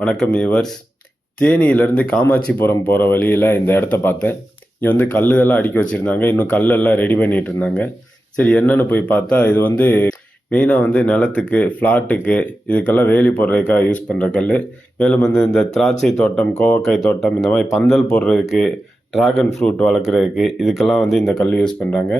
வணக்கம் யூவர்ஸ் தேனியிலேருந்து காமாட்சிபுரம் போகிற வழியில் இந்த இடத்த பார்த்தேன். இங்கே வந்து கல்லுகள்லாம் அடுக்கி வச்சுருந்தாங்க. இன்னும் கல்லெல்லாம் ரெடி பண்ணிகிட்டு இருந்தாங்க சரி என்னென்னு போய் பார்த்தா இது வந்து மெயினாக வந்து நிலத்துக்கு ஃப்ளாட்டுக்கு இதுக்கெல்லாம் வேலி போடுறதுக்காக யூஸ் பண்ணுற கல் மேலும் வந்து இந்த திராட்சை தோட்டம் கோவக்காய் தோட்டம் இந்த மாதிரி பந்தல் போடுறதுக்கு ட்ராகன் ஃப்ரூட் வளர்க்குறதுக்கு இதுக்கெல்லாம் வந்து இந்த கல் யூஸ் பண்ணுறாங்க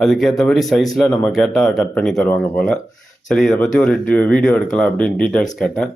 அதுக்கேற்றபடி சைஸில் நம்ம கேட்டால் கட் பண்ணி தருவாங்க போல். சரி இதை பற்றி ஒரு வீடியோ எடுக்கலாம் அப்படின்னு டீட்டெயில்ஸ் கேட்டேன்.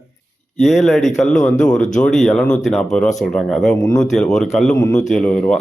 ஏழு அடி கல் வந்து ஒரு ஜோடி எழுநூற்றி நாற்பது ரூபா சொல்கிறாங்க அதாவது முந்நூற்றி ஒரு கல் முந்நூற்றி எழுபது ரூபா.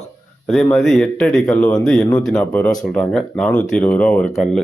அதே மாதிரி எட்டு அடி கல் வந்து எண்ணூற்றி நாற்பது ரூபா சொல்கிறாங்க நானூற்றி இருபது ரூபா ஒரு கல்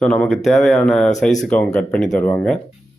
ஸோ நமக்கு தேவையான சைஸுக்கு அவங்க கட் பண்ணி தருவாங்க.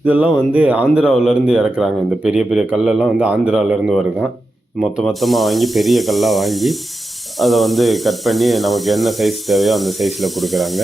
இதெல்லாம் வந்து ஆந்திராவிலேருந்து இறக்குறாங்க. இந்த பெரிய பெரிய கல்லெல்லாம் வந்து ஆந்திராவிலேருந்து வருதான் மொத்த மொத்தமாக வாங்கி பெரிய கல்லாக வாங்கி அதை வந்து கட் பண்ணி நமக்கு என்ன சைஸ் தேவையோ அந்த சைஸில் கொடுக்குறாங்க.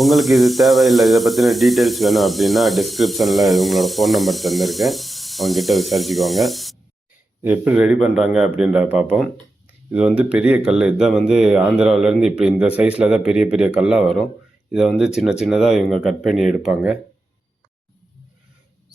உங்களுக்கு இது தேவையில்லை இதை பற்றின டீட்டெயில்ஸ் வேணும் அப்படின்னா டிஸ்கிரிப்ஷனில் உங்களோட ஃபோன் நம்பர் தந்திருக்கேன் அவங்ககிட்ட விசாரிச்சுக்கோங்க. இது எப்படி ரெடி பண்ணுறாங்க அப்படின்றத பார்ப்போம். இது வந்து பெரிய கல் இதுதான் வந்து ஆந்திராவிலேருந்து இப்படி இந்த சைஸில் தான் பெரிய பெரிய கல்லாக வரும். இதை வந்து சின்ன சின்னதாக இவங்க கட் பண்ணி எடுப்பாங்க.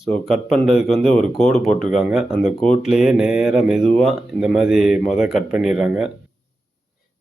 ஸோ கட் பண்ணுறதுக்கு வந்து ஒரு கோடு போட்டிருக்காங்க. அந்த கோட்லேயே நேராக மெதுவாக இந்த மாதிரி மொதல் கட் பண்ணிடுறாங்க.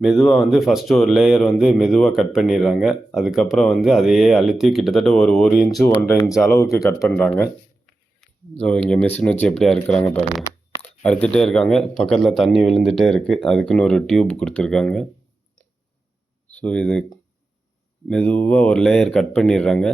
மெதுவாக வந்து ஃபஸ்ட்டு ஒரு லேயர் வந்து மெதுவாக கட் பண்ணிடுறாங்க. அதுக்கப்புறம் வந்து அதையே அழுத்தி கிட்டத்தட்ட ஒரு ஒரு இன்ச்சு ஒன்றரை இன்ச் அளவுக்கு கட் பண்ணுறாங்க ஸோ இங்கே மிஷின் வச்சு எப்படியா இருக்கிறாங்க பாருங்கள் அறுத்துட்டே இருக்காங்க. பக்கத்தில் தண்ணி விழுந்துகிட்டே இருக்குது அதுக்குன்னு ஒரு டியூப் கொடுத்துருக்காங்க. ஸோ இது மெதுவாக ஒரு லேயர் கட் பண்ணிடுறாங்க.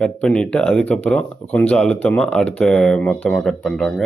கட் பண்ணிவிட்டு அதுக்கப்புறம் கொஞ்சம் அழுத்தமாக அடுத்த மொத்தமாக கட் பண்ணுறாங்க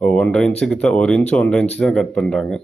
ஒன்றரை இன்ச்சுக்கு தான் ஒரு இன்ச்சு ஒன்றரை இன்ச்சு தான் கட் பண்ணுறாங்க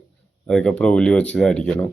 அதுக்கப்புறம் உளி வச்சு தான் அடிக்கணும்.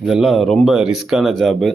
இதெல்லாம் ரொம்ப ரிஸ்க்கான ஜாபு.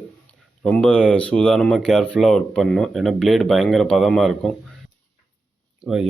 ரொம்ப சூதானமாக கேர்ஃபுல்லாக ஒர்க் பண்ணணும். ஏன்னா பிளேடு பயங்கர பதமாக இருக்கும்.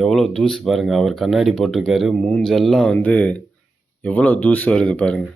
எவ்வளோ தூசு பாருங்கள் அவர் கண்ணாடி போட்டிருக்காரு. மூஞ்செல்லாம் வந்து எவ்வளோ தூசு வருது பாருங்கள்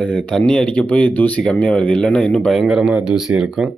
அது தண்ணி அடிக்க போய் தூசி கம்மியாக வருது. இல்லைன்னா இன்னும் பயங்கரமாக தூசி இருக்கும்.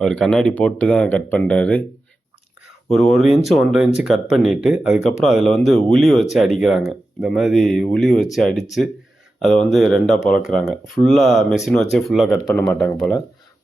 அவர் கண்ணாடி போட்டு தான் கட் பண்ணுறாரு ஒரு ஒரு இன்ச்சு ஒன்றரை இன்ச்சு கட் பண்ணிவிட்டு அதுக்கப்புறம் அதில் வந்து உளி வச்சு அடிக்கிறாங்க. இந்த மாதிரி உளி வச்சு அடித்து அதை வந்து ரெண்டாக பொழக்கிறாங்க. ஃபுல்லாக மெஷின் வச்சே ஃபுல்லாக கட் பண்ண மாட்டாங்க போல்.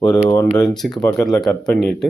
ஒரு ஒன்றரை இன்ச்சுக்கு பக்கத்தில் கட் பண்ணிவிட்டு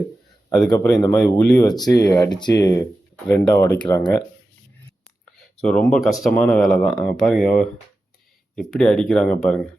அதுக்கப்புறம் இந்த மாதிரி உளி வச்சு அடித்து ரெண்டாக உடைக்கிறாங்க. ஸோ ரொம்ப கஷ்டமான வேலை தான். பாருங்கள் எவ்வளோ எப்படி அடிக்கிறாங்க பாருங்கள்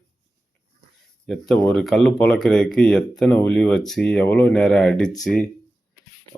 எத்த ஒரு கல் பொழக்கிறதுக்கு எத்தனை உளி வச்சு எவ்வளோ நேரம் அடித்து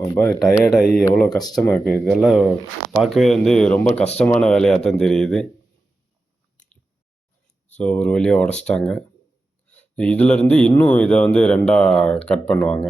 ரொம்ப டயர்டாகி எவ்வளோ கஷ்டமாக இருக்குது இதெல்லாம் பார்க்கவே வந்து ரொம்ப கஷ்டமான வேலையாக தான் தெரியுது. ஸோ ஒரு வழியாக உடச்சிட்டாங்க. இதுலேருந்து இன்னும் இதை வந்து ரெண்டாக கட் பண்ணுவாங்க.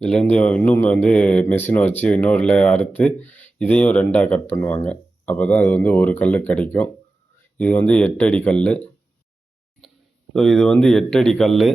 இதுலேருந்து இன்னும் வந்து மெஷினை வச்சு இன்னொருல அறுத்து இதையும் ரெண்டாக கட் பண்ணுவாங்க. அப்போ தான் அது வந்து ஒரு கல் கிடைக்கும். இது வந்து எட்டடி கல் ஸோ இது வந்து எட்டடி கல்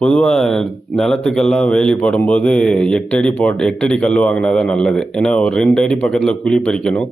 பொதுவாக நிலத்துக்கெல்லாம் வேலி போடும்போது எட்டடி போட் எட்டடி கல் வாங்கினா தான் நல்லது. ஏன்னா ஒரு ரெண்டு அடி பக்கத்தில் குழி பறிக்கணும்.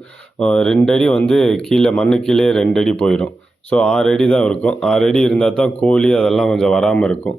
ரெண்டு அடி வந்து கீழே மண்ணு கீழே ரெண்டு அடி போயிடும் ஸோ ஆறு அடி தான் இருக்கும். ஆறு அடி இருந்தால் தான் கோழி அதெல்லாம் கொஞ்சம் வராமல் இருக்கும்.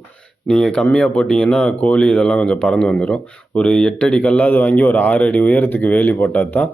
நீங்கள் கம்மியாக போட்டிங்கன்னா கோழி இதெல்லாம் கொஞ்சம் பறந்து வந்துடும் ஒரு எட்டடி கல்லாவது வாங்கி ஒரு ஆறு அடி உயரத்துக்கு வேலி போட்டால் தான்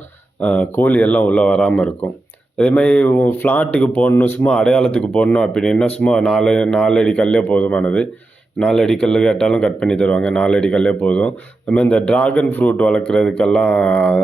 கோழி எல்லாம் உள்ளே வராமல் இருக்கும். அதேமாதிரி ஃப்ளாட்டுக்கு போடணும் சும்மா அடையாளத்துக்கு போடணும் அப்படின்னா சும்மா நாலு நாலு அடி கல்லே போதுமானது. நாலு அடி கல் கேட்டாலும் கட் பண்ணி தருவாங்க. நாலு அடி கல்லே போதும் அதுமாதிரி இந்த ட்ராகன் ஃப்ரூட் வளர்க்குறதுக்கெல்லாம்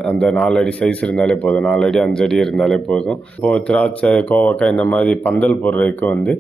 அந்த நாலு அடி சைஸ் இருந்தாலே போதும். நாலு அடி அஞ்சு அடி இருந்தாலே போதும். இப்போது திராட்சை கோவக்காய் இந்த மாதிரி பந்தல் போடுறதுக்கு வந்து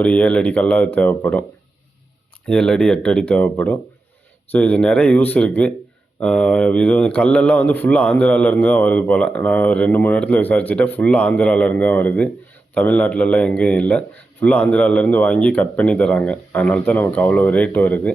ஒரு ஏழு அடி கல்லாக தேவைப்படும். ஏழு அடி எட்டு அடி தேவைப்படும். ஸோ இது நிறைய யூஸ் இருக்குது இது வந்து கல்லெல்லாம் வந்து ஃபுல்லாக ஆந்திராவிலேருந்து தான் வருது போல். நான் ஒரு ரெண்டு மூணு இடத்துல விசாரிச்சுட்டேன். ஃபுல்லாக ஆந்திராவிலேருந்து தான் வருது. தமிழ்நாட்டிலலாம் எங்கேயும் இல்லை. ஃபுல்லாக ஆந்திராவிலேருந்து வாங்கி கட் பண்ணி தராங்க. அதனால தான் நமக்கு அவ்வளோ ரேட் வருது.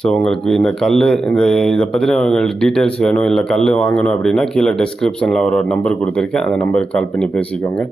ஸோ உங்களுக்கு இந்த கல் இந்த இதை பற்றின உங்களுக்கு டீட்டெயில்ஸ் வேணும் இல்லை கல் வாங்கணும் அப்படின்னா கீழே டெஸ்கிரிப்ஷனில் அவரோட நம்பர் கொடுத்துருக்கேன். அந்த நம்பருக்கு கால் பண்ணி பேசிக்கோங்க.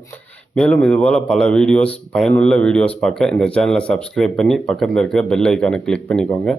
மேலும் இதுபோல் பல வீடியோஸ் பயனுள்ள வீடியோஸ் பார்க்க இந்த சேனலை சப்ஸ்கிரைப் பண்ணி பக்கத்தில் இருக்கிற பெல் ஐக்கானை கிளிக் பண்ணிக்கோங்க.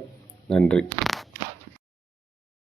நன்றி.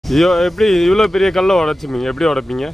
ஐயோ எப்படி இவ்வளோ பெரிய கல்லை உடச்சிப்பீங்க எப்படி உடைப்பீங்க?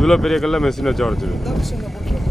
இவ்வளோ பெரிய கல்லை மிஷின் வச்சு போட்டு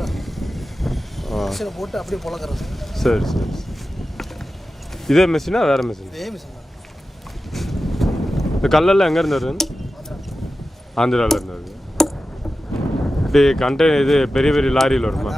மிஷினை போட்டு அப்படியே பழக்கிறது. சரி சரி இதே மிஷினா வேறு மிஷின்? இதே மிஷின் இந்த கல்லெல்லாம் எங்கேருந்து வருது? ஆந்திராவிலேருந்து வருது. இப்படி கண்டெய்னர் இது பெரிய பெரிய லாரியில் வருமா.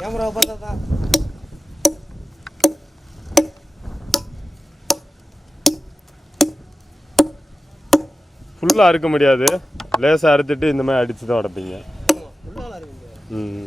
கேமரா பார்த்தா ஃபுல்லாக அறுக்க முடியாது. லேசாக அறுத்துட்டு இந்த மாதிரி அடித்து தான் உடப்பீங்க. இருக்கு ம்.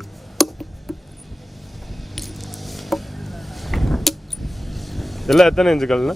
எல்லாம் எத்தனை இன்ச்சு கல்லுண்ணா?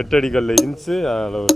எட்டு அடி கல் இன்ச்சு அளவு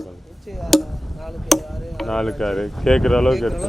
நாலுக்கு ஆறு கேட்குற அளவுக்கு அளவு